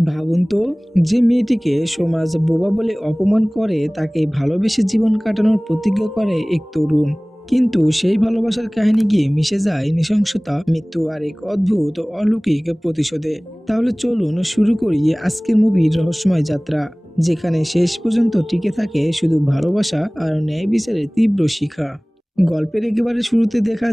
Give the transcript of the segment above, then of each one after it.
ভাবুন তো, যে মেয়েটিকে সমাজ বোবা বলে অপমান করে, তাকে ভালোবেসে জীবন কাটানোর প্রতিজ্ঞা করে এক তরুণ। কিন্তু সেই ভালোবাসার কাহিনী গিয়ে মিশে যায় নৃশংসতা, মৃত্যু আর এক অদ্ভুত, অলৌকিক প্রতিশোধে। তাহলে চলুন শুরু করি আজকের মুভির রহস্যময় যাত্রা, যেখানে শেষ পর্যন্ত টিকে থাকে শুধু ভালোবাসা আর ন্যায় বিচারের তীব্র শিখা। গল্পের একেবারে শুরুতে দেখা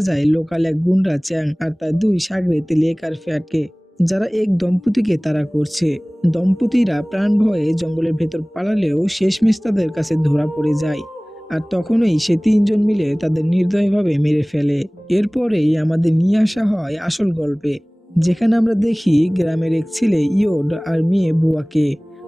যায় লোকাল এক গুন্ডা চ্যাং আর তার দুই সাগরে তেলিয়েক আর ফ্যাটকে যারা এক দম্পতিকে তারা করছে। দম্পতিরা প্রাণ ভয়ে জঙ্গলের ভেতর পালালেও শেষমেশ তাদের কাছে ধরা পড়ে যায়। আর তখনই সে তিনজন মিলে তাদের নির্দয়ভাবে মেরে ফেলে। এরপরেই আমাদের নিয়ে আসা হয় আসল গল্পে, যেখানে আমরা দেখি গ্রামের এক ছেলে ইয়োড আর মেয়ে বুয়াকে।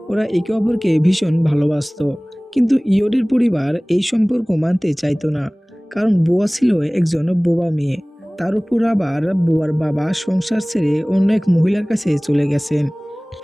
ওরা একে অপরকে ভীষণ ভালোবাসতো, কিন্তু ইয়োডের পরিবার এই সম্পর্ক মানতে চাইতো না, কারণ বুয়া ছিল একজন বোবা মেয়ে। তার উপর আবার বুয়ার বাবা সংসার ছেড়ে অন্য এক মহিলার কাছে চলে গেছেন।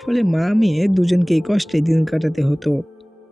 ফলে মা মেয়ে দুজনকেই কষ্টে দিন কাটাতে হতো।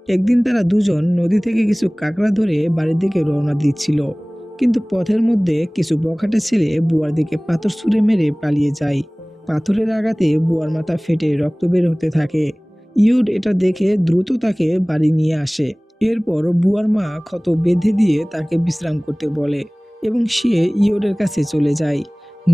একদিন তারা দুজন নদী থেকে কিছু কাঁকড়া ধরে বাড়ির দিকে রওনা দিচ্ছিল। কিন্তু পথের মধ্যে কিছু বখাটে ছেলে বুয়ার দিকে পাথর ছুঁড়ে মেরে পালিয়ে যায়। পাথরের আঘাতে বুয়ার মাথা ফেটে রক্ত বের হতে থাকে। ইউড এটা দেখে দ্রুত তাকে বাড়ি নিয়ে আসে। এরপর বুয়ার মা ক্ষত বেঁধে দিয়ে তাকে বিশ্রাম করতে বলে। এবং সে ইয়োডের কাছে চলে যায়।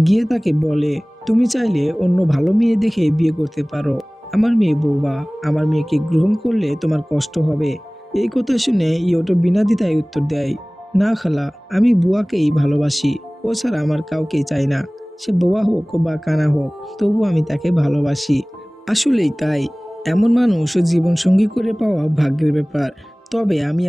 গিয়ে তাকে বলে, তুমি চাইলে অন্য ভালো মেয়ে দেখে বিয়ে করতে পারো। আমার মেয়ে বৌবা আমার মেয়েকে গ্রহণ করলে তোমার কষ্ট হবে। এই কথা শুনে ইয়োটো বিনা দ্বিধায় উত্তর দেয়, না খালা, আমি বুয়াকেই ভালোবাসি। ও ছাড়া আমার কাউকে চাই না। সে বোয়া হোক বা কানা হোক তবু আমি তাকে ভালোবাসি। আসলেই তাই। এমন মানুষ জীবনসঙ্গী করে পাওয়া ভাগ্যের ব্যাপার। তবে আমি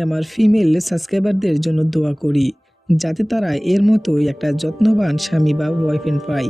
আমার ফিমেল সাবস্ক্রাইবারদের জন্য দোয়া করি। যাতে তারা এর মতোই একটা যত্নবান স্বামী বা বয়ফ্রেন্ড পায়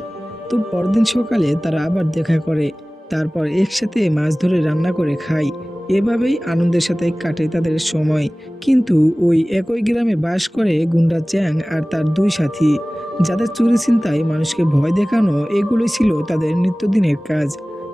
তো পরদিন সকালে তারা আবার দেখা করে, তারপর একসাথে মাছ ধরে রান্না করে খায়। এভাবেই আনন্দের সাথে কাটে তাদের সময়। কিন্তু ওই একই গ্রামে বাস করে গুন্ডা চ্যাং আর তার দুই সাথী। যাদের চুরি চিন্তায় মানুষকে ভয় দেখানো, এগুলোই ছিল তাদের নিত্যদিনের কাজ।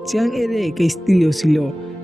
চ্যাং এর এক স্ত্রীও ছিল,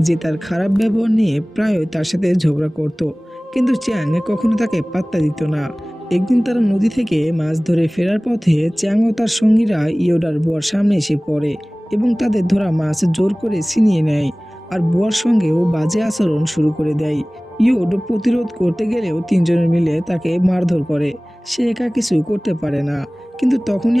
যে তার খারাপ ব্যবহার নিয়ে প্রায় তার সাথে ঝগড়া করত। কিন্তু চ্যাং কখনো তাকে পাত্তা দিত না। একদিন তারা নদী থেকে মাছ ধরে ফেরার পথে চ্যাং ও তার সঙ্গীরা ইয়োডার বুয়ার সামনে এসে পড়ে এবং তাদের ধরা মাছ জোর করে ছিনিয়ে নেয় আর বুয়ার সঙ্গেও বাজে আচরণ শুরু করে দেয়। ইয়োড প্রতিরোধ করতে গেলেও তিনজনের মিলে তাকে মারধর করে। সে একা কিছু করতে পারে না, কিন্তু তখনই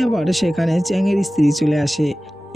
আবার সেখানে চ্যাংয়ের স্ত্রী চলে আসে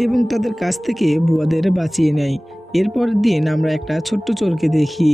এবং তাদের কাছ থেকে বুয়াদের বাঁচিয়ে নেয়। এরপর দিন আমরা একটা ছোট্ট চোরকে দেখি,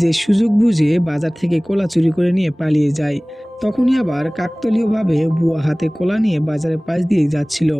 যে সুযোগ বুঝে বাজার থেকে কোলা চুরি করে নিয়ে পালিয়ে যায়। তখনই আবার কাকতলীয়ভাবে বুয়া হাতে কোলা নিয়ে বাজারে পাশ দিয়ে যাচ্ছিল।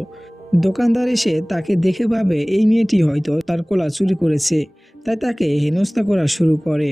দোকানদার এসে তাকে দেখে ভাবে এই মেয়েটি হয়তো তার কোলা চুরি করেছে, তাই তাকে হেনস্থা করা শুরু করে।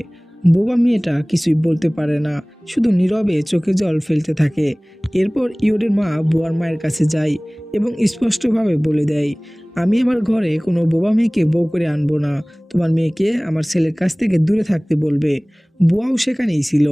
বোবা মেয়েটা কিছুই বলতে পারে না, শুধু নীরবে চোখে জল ফেলতে থাকে। এরপর ইয়োডের মা বুয়ার মায়ের কাছে যায় এবং স্পষ্টভাবে বলে দেয়, আমি আমার ঘরে কোনো বোবা মেয়েকে বউ করে আনব না। তোমার মেয়েকে আমার ছেলের কাছ থেকে দূরে থাকতে বলবে। বুয়াও সেখানেই ছিল।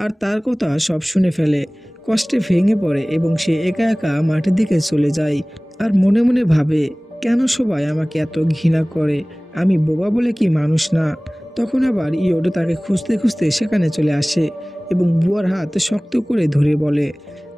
আর তার কথা সব শুনে ফেলে। কষ্টে ভেঙে পড়ে এবং সে একা একা মাঠের দিকে চলে যায় আর মনে মনে ভাবে, কেন সবাই আমাকে এত ঘৃণা করে? আমি বোবা বলে কি মানুষ না? তখন আবার ইয়োডো তাকে খুঁজতে খুঁজতে সেখানে চলে আসে এবং বুয়ার হাত শক্ত করে ধরে বলে,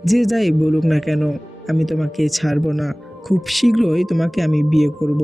যে যাই বলুক না কেন, আমি তোমাকে ছাড়বো না। খুব শীঘ্রই তোমাকে আমি বিয়ে করব।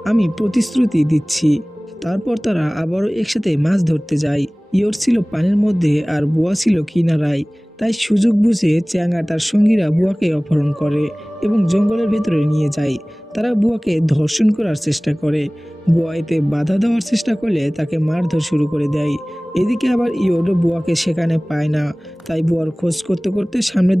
আমি প্রতিশ্রুতি দিচ্ছি। তারপর তারা আবারও একসাথে মাছ ধরতে যায়। ইয়োর ছিল পানির মধ্যে আর বুয়া ছিল কিনারায়। তাই সুযোগ বুঝে চ্যাঙ্গা তার সঙ্গীরা বুয়াকে অপহরণ করে এবং জঙ্গলের ভেতরে নিয়ে যায়। তারা বুয়াকে ধর্ষণ করার চেষ্টা করে। বুয়া এতে বাধা দেওয়ার চেষ্টা করলে তাকে মারধর শুরু করে দেয়। এদিকে আবার ইয়োড বুয়াকে সেখানে পায় না। তাই বুয়ার খোঁজ করতে করতে সামনের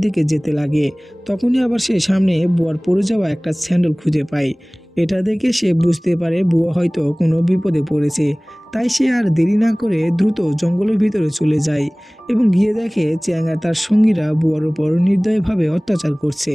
দিকে যেতে লাগে। তখনই আবার সে সামনে বুয়ার পড়ে যাওয়া একটা স্যান্ডেল খুঁজে পায়। এটা দেখে সে বুঝতে পারে বুয়া হয়তো কোনো বিপদে পড়েছে। তাই সে আর দেরি না করে দ্রুত জঙ্গলের ভিতরে চলে যায় এবং গিয়ে দেখে চ্যাঙ্গা তার সঙ্গীরা বুয়ার উপর নির্দয়ভাবে অত্যাচার করছে।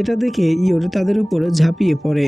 এটা দেখে ইয়োর তাদের উপর ঝাঁপিয়ে পড়ে।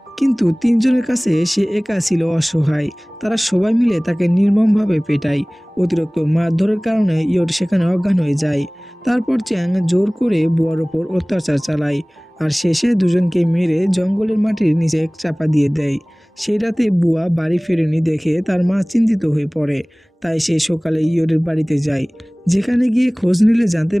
কিন্তু তিনজনের কাছে সে একা ছিল অসহায়। তারা সবাই মিলে তাকে নির্মমভাবে পেটায়। অতিরিক্ত মারধরের কারণে ইয়োর সেখানে অজ্ঞান হয়ে যায়। তারপর চ্যাং জোর করে বুয়ার ওপর অত্যাচার চালায় আর শেষে দুজনকে মেরে জঙ্গলের মাটির নিচে চাপা দিয়ে দেয়। সেই রাতে বুয়া বাড়ি ফেরেনি দেখে তার মা চিন্তিত হয়ে পড়ে। তাই সে সকালে ইয়োডের বাড়িতে যায়। যেখানে গিয়ে খোঁজ নিলে জানতে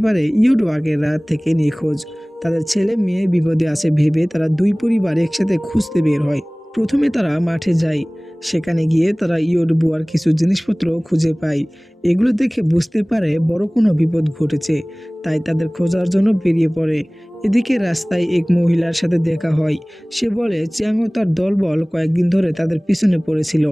পারে ইয়োডও আগের রাত থেকে নিখোঁজ। তাদের ছেলে মেয়ে বিপদে আছে ভেবে তারা দুই পরিবার একসাথে খুঁজতে বের হয়। প্রথমে তারা মাঠে যায়। সেখানে গিয়ে তারা ইয়োর বুয়ার কিছু জিনিসপত্র খুঁজে পায়। এগুলো দেখে বুঝতে পারে বড় কোনো বিপদ ঘটেছে, তাই তাদের খোঁজার জন্য বেরিয়ে পড়ে। এদিকে রাস্তায় এক মহিলার সাথে দেখা হয়। সে বলে চ্যাং ও তার দলবল কয়েকদিন ধরে তাদের পিছনে পড়েছিল।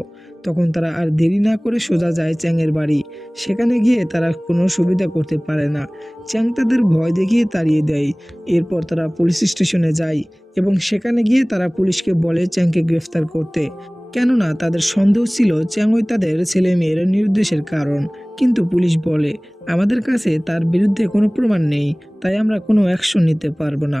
তখন তারা আর দেরি না করে সোজা যায় চ্যাংয়ের বাড়ি। সেখানে গিয়ে তারা কোনো সুবিধা করতে পারে না। চ্যাং তাদের ভয় দেখিয়ে তাড়িয়ে দেয়। এরপর তারা পুলিশ স্টেশনে যায় এবং সেখানে গিয়ে তারা পুলিশকে বলে চ্যাংকে গ্রেফতার করতে। কেননা তাদের সন্দেহ ছিল চ্যাংই তাদের ছেলে মেয়ের নির্দেশের কারণ। কিন্তু পুলিশ বলে, আমাদের কাছে তার বিরুদ্ধে কোনো প্রমাণ নেই, তাই আমরা কোনো অ্যাকশন নিতে পারব না।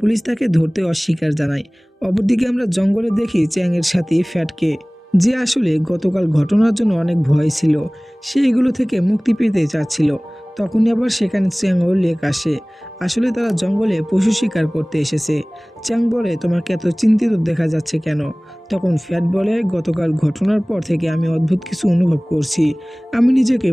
পুলিশ তাকে ধরতে অস্বীকার জানায়। অপরদিকে আমরা জঙ্গলে দেখি চ্যাংয়ের সাথে ফ্যাটকে, যে আসলে গতকাল ঘটনার জন্য অনেক ভয় ছিল। সে এগুলো থেকে মুক্তি পেতে চাচ্ছিল। তখনই আবার সেখানে চ্যাংও লেক আসে। আসলে তারা জঙ্গলে পশু শিকার করতে এসেছে। চ্যাং বলে তোমাকে এত চিন্তিত দেখা যাচ্ছে কেন? তখন ফ্যাট বলে, গতকাল ঘটনার পর থেকে আমি অদ্ভুত কিছু অনুভব করছি। আমি নিজেকে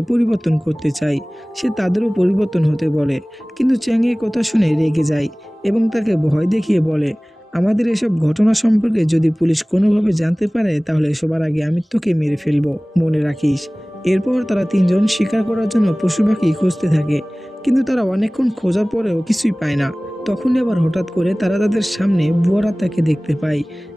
পরিবর্তন করতে চাই। সে তাদেরও পরিবর্তন হতে বলে। কিন্তু চ্যাং এর কথা শুনে রেগে যায় এবং তাকে ভয় দেখিয়ে বলে, আমাদের এসব ঘটনা সম্পর্কে যদি পুলিশ কোনোভাবে জানতে পারে, তাহলে সবার আগে আমি তোকে মেরে ফেলব। মনে রাখিস। এরপর তারা তিনজন শিকার করার জন্য পশু পাখি খুঁজতে থাকে। কিন্তু তারা অনেকক্ষণ খোঁজার পরেও কিছুই পায় না। তখন আবার হঠাৎ করে তারা তাদের সামনে বুয়ারা তাকে দেখতে পায়,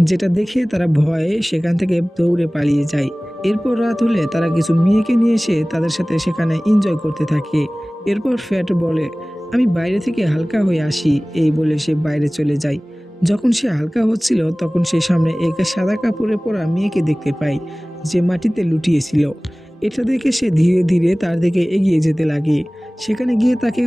যেটা দেখে তারা ভয়ে সেখান থেকে দৌড়ে পালিয়ে যায়। এরপর রাত হলে তারা কিছু মেয়েকে নিয়ে এসে তাদের সাথে সেখানে এনজয় করতে থাকে। এরপর ফ্যাট বলে, আমি বাইরে থেকে হালকা হয়ে আসি, এই বলে সে বাইরে চলে যায়। যখন সে হালকা হচ্ছিল, তখন সে সামনে এক সাদা কাপড়ে পরা মেয়েকে দেখতে পায়, যে মাটিতে লুটিয়েছিল। এটা দেখে সে ধীরে ধীরে তার দিকে এগিয়ে যেতে লাগে। সেখানে গিয়ে তাকে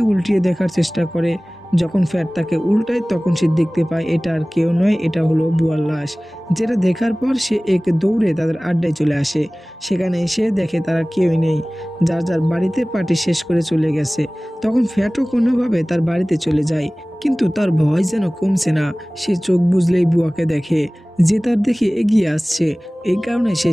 উল্টিয়ে দেখার চেষ্টা করে। যখন ফ্যাট তাকে উল্টায়, তখন সে দেখতে পায় এটা আর কেউ নয়, এটা হলো বুয়ার লাশ। যেটা দেখার পর সে এক দৌড়ে তাদের আড্ডায় চলে আসে। সেখানে এসে দেখে তারা কেউই নেই। যার যার বাড়িতে পার্টি শেষ করে চলে গেছে। তখন ফ্যাটও কোনোভাবে তার বাড়িতে চলে যায়। কিন্তু তার ভয় যেন কমছে না। সে চোখ বুঝলেই বুয়াকে দেখে। যে তার দেখে এগিয়ে আসছে। এই কারণে সে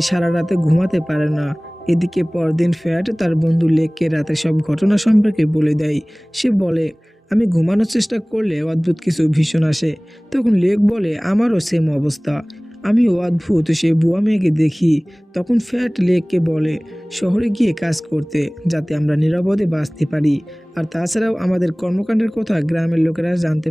সারা রাতে ঘুমাতে পারে না। এদিকে পরদিন ফ্যাট তার বন্ধু লেককে রাতে সব ঘটনা সম্পর্কে বলে দেয়। সে বলে, আমি ঘুমানোর চেষ্টা করলে অদ্ভুত কিছু ভীষণ আসে। তখন লেক বলে, আমারও সেম অবস্থা। আমি অদ্ভুত সে বুয়া মেয়েকে দেখি। তখন ফ্যাট লেককে বলে, শহরে গিয়ে কাজ করতে, যাতে আমরা নিরাপদে বাঁচতে পারি। আর তাছাড়াও আমাদের কর্মকাণ্ডের কথা গ্রামের লোকেরা জানতে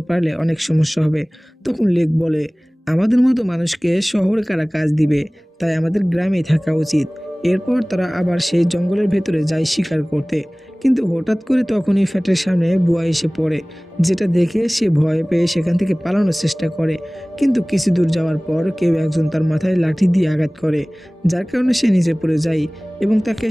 পারলে অনেক সমস্যা হবে। তখন লেক বলে, আমাদের মতো মানুষকে শহরে কারা কাজ দিবে? তাই আমাদের গ্রামেই থাকা উচিত। এরপর তারা আবার সেই জঙ্গলের ভেতরে যায় শিকার করতে। কিন্তু হঠাৎ করে তখনই ফ্যাটের সামনে বুয়া এসে পড়ে, যেটা দেখে সে ভয় পেয়ে সেখান থেকে পালানোর চেষ্টা করে। কিন্তু কিছু দূর যাওয়ার পর কেউ একজন তার মাথায় লাঠি দিয়ে আঘাত করে, যার কারণে সে নিজে পড়ে যায় এবং তাকে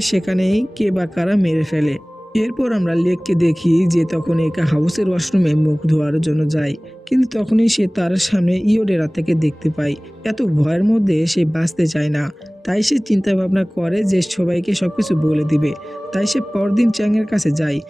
সেখানেই কে বা কারা মেরে ফেলে। এরপর আমরা লেককে দেখি যে তখন একা হাউসের ওয়াশরুমে মুখ ধোয়ার জন্য যায়, কিন্তু তখনই সে তার সামনে ইয়োডেরা থেকে দেখতে পায়। এত ভয়ের মধ্যে সে বাঁচতে চায় না। তাই সে চিন্তা ভাবনা করে যে সবাইকে সব কিছু বলে দিবে। তাই সে পরদিন চ্যাংয়ের কাছে যায়,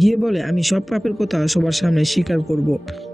গিয়ে বলে, আমি সব পাপের কথা সবার সামনে স্বীকার করব।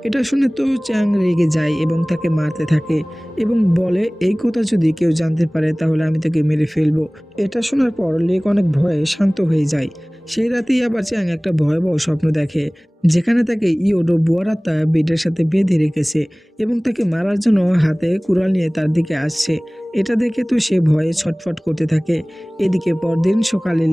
এটা শুনে তো চ্যাং রেগে যায় এবং তাকে মারতে থাকে এবং বলে, এই কথা যদি কেউ জানতে পারে, তাহলে আমি তাকে মেরে ফেলব। এটা শোনার পর লেক অনেক ভয়ে শান্ত হয়ে যায়। সেই রাতেই আবার চ্যাং একটা ভয়াবহ স্বপ্ন দেখে, যেখানে তাকে ইয়োডো বুয়ারাত্তা বেডের সাথে বেঁধে রেখেছে এবং তাকে মারার জন্য হাতে কুড়াল নিয়ে তার দিকে আসছে। এটা দেখে তো সে ভয়ে ছটফট করতে থাকে। এদিকে পরদিন সকালে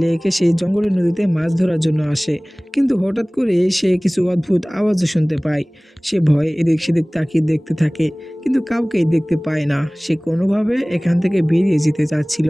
লেকে সেই জঙ্গলের নদীতে মাছ ধরার জন্য আসে, কিন্তু হঠাৎ করে সে কিছু অদ্ভুত আওয়াজও শুনতে পায়। সে ভয়ে এদিক সেদিক তাকিয়ে দেখতে থাকে, কিন্তু কাউকেই দেখতে পায় না। সে কোনোভাবে এখান থেকে বেরিয়ে যেতে চাচ্ছিল।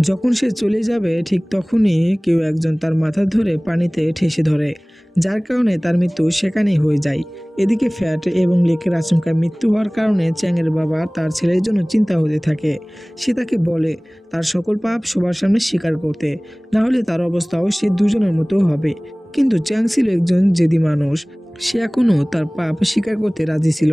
যখন সে চলে যাবে, ঠিক তখনই কেউ একজন তার মাথা ধরে পানিতে ঠেসে ধরে, যার কারণে তার মৃত্যু সেখানেই হয়ে যায়। এদিকে ফ্যাট এবং লেকের আচমকা মৃত্যু হওয়ার কারণে চ্যাংয়ের বাবা তার ছেলের জন্য চিন্তা হতে থাকে। সে তাকে বলে, তার সকল পাপ সবার সামনে স্বীকার করতে। না হলে তার অবস্থাও সে দুজনের মতো হবে। কিন্তু চ্যাং ছিল একজন জেদি মানুষ। সে এখনও তার পাপ স্বীকার করতে রাজি ছিল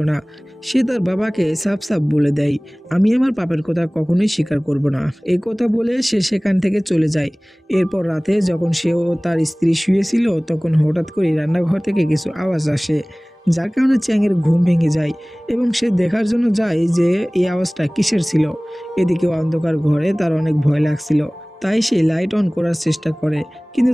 না। সে তার বাবাকে সাফ সাফ বলে দেয়, আমি আমার পাপের কথা কখনোই স্বীকার করব না। এই কথা বলে সে সেখান থেকে চলে যায়। এরপর রাতে যখন সে ও তার স্ত্রী শুয়েছিল, তখন হঠাৎ করে রান্নাঘর থেকে কিছু আওয়াজ আসে, যার কারণে চ্যাংয়ের ঘুম ভেঙে যায় এবং সে দেখার জন্য যায় যে এই আওয়াজটা কিসের ছিল। এদিকে অন্ধকার ঘরে তার অনেক ভয় লাগছিল। তাই সে লাইট অন করার চেষ্টা করে, কিন্তু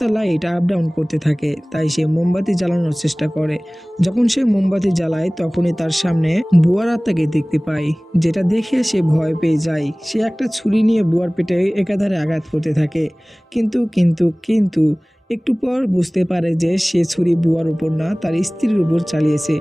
তার লাইট আপ ডাউন করতে থাকে, তাই সে মোমবাতি জ্বালানোর চেষ্টা করে। যখন সে মোমবাতি জ্বালায়, তখনই তার সামনে বুয়ার আত্মাকে দেখতে পায়, যেটা দেখে সে ভয় পেয়ে যায়। সে একটা ছুরি নিয়ে বুয়ার পেটে একাধারে আঘাত করতে থাকে, কিন্তু কিন্তু কিন্তু একটু পর বুঝতে পারে যে সে ছুরি বুয়ার উপর না, তার স্ত্রীর উপর চালিয়েছে।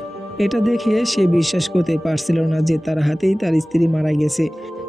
এটা দেখে সে বিশ্বাস করতে পারছিল না যে তার হাতেই তার স্ত্রী মারা গেছে।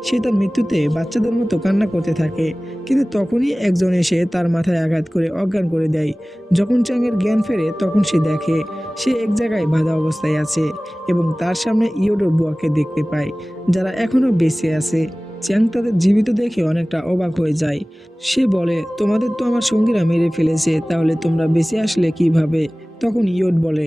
সে তার মৃত্যুতে বাচ্চাদের মতো কান্না করতে থাকে, কিন্তু তখনই একজন এসে তার মাথায় আঘাত করে অজ্ঞান করে দেয়। যখন চ্যাংয়ের জ্ঞান ফেরে, তখন সে দেখে সে এক জায়গায় বাধা অবস্থায় আছে এবং তার সামনে ইয়োডো বুয়াকে দেখতে পায়, যারা এখনও বেঁচে আছে। চ্যাং তাদের জীবিত দেখে অনেকটা অবাক হয়ে যায়। সে বলে, তোমাদের তো আমার সঙ্গীরা মেরে ফেলেছে, তাহলে তোমরা বেঁচে আসলে কীভাবে? তখন ইয়োড বলে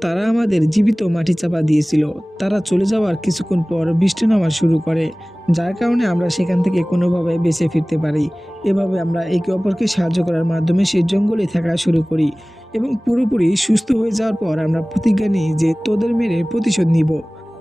তারা আমাদের জীবিত মাটি চাপা দিয়েছিল। তারা চলে যাওয়ার কিছুক্ষণ পর বৃষ্টি নামা শুরু করে, যার কারণে আমরা সেখান থেকে কোনোভাবে বেঁচে ফিরতে পারি। এভাবে আমরা একে অপরকে সাহায্য করার মাধ্যমে সেই জঙ্গলে থাকা শুরু করি এবং পুরোপুরি সুস্থ হয়ে যাওয়ার পর আমরা প্রতিজ্ঞা নিই যে তোদের মেরে প্রতিশোধ নিব।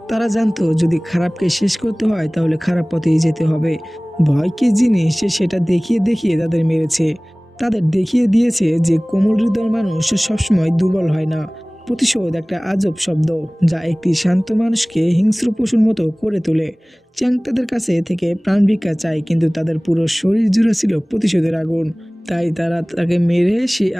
তারা জানতো, যদি খারাপকে শেষ করতে হয় তাহলে খারাপ পথেই যেতে হবে। ভয় কি জিনিস সে সেটা দেখিয়ে দেখিয়ে তাদের মেরেছে। তাদের দেখিয়ে দিয়েছে যে কোমল হৃদয়ের মানুষ সবসময় দুর্বল হয় না। প্রতিশোধ একটা আজব শব্দ, যা একটি শান্ত মানুষকে হিংস্র পশুর মতো করে তোলে। চ্যাং তাদের কাছে থেকে প্রাণ ভিক্ষা চায়, কিন্তু তাদের পুরো শরীর জুড়ে ছিল প্রতিশোধের আগুন। তাই তারা তাকে মেরে সেই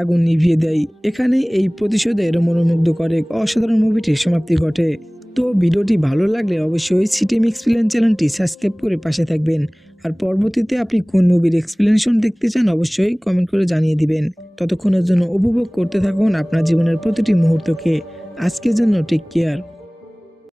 আগুন নিভিয়ে দেয়। এখানেই এই প্রতিশোধের মনোমুগ্ধ করে অসাধারণ মুভিটির সমাপ্তি ঘটে। তো ভিডিওটি ভালো লাগলে অবশ্যই সিটিএম এক্সপ্লেন চ্যানেলটি সাবস্ক্রাইব করে পাশে থাকবেন। আর পরবর্তীতে আপনি কোন মুভির এক্সপ্লেনেশন দেখতে চান অবশ্যই কমেন্ট করে জানিয়ে দিবেন। ততক্ষণের জন্য উপভোগ করতে থাকুন আপনার জীবনের প্রতিটি মুহূর্তকে। আজকের জন্য টেক কেয়ার